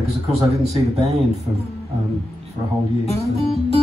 because of course I didn't see the band for um, for a whole year. So.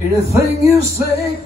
Anything you say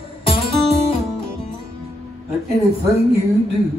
and anything you do.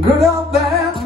Good or bad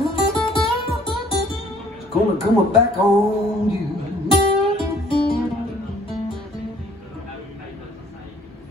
It's gonna come back on you.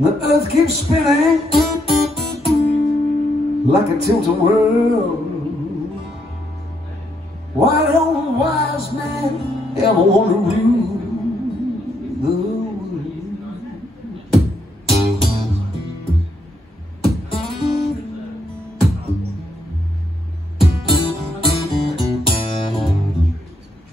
The earth keeps spinning Like a tilt-a-whirl Why don't wise man ever want to rule the.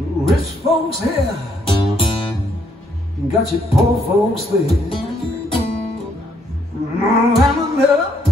Rich folks here, got your poor folks there. Mm, enough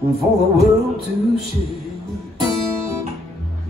for the world to share.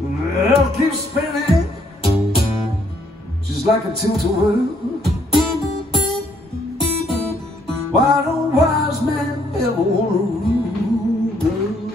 Earth keeps spinning just like a tilt-a-whirl. Why don't wise men ever want to rule the world?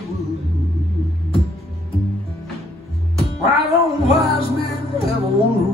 Why don't wise men ever want to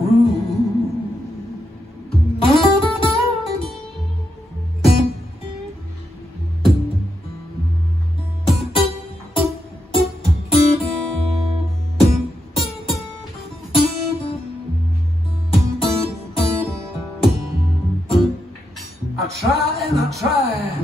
try and I try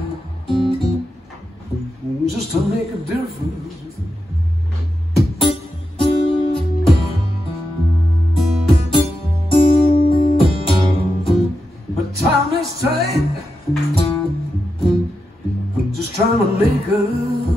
just to make a difference. But time is tight, just trying to make a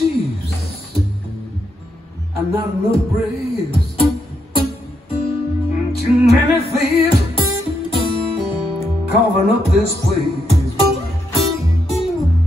chiefs and not enough braves. Too many thieves carving up this place.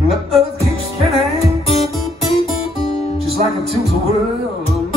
And The earth keeps spinning just like a tilt-a-whirl.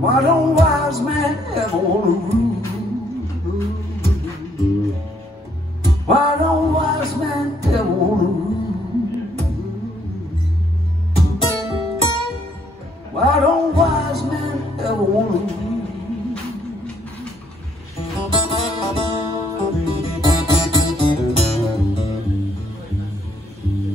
Why don't wise men ever want to rule? aluno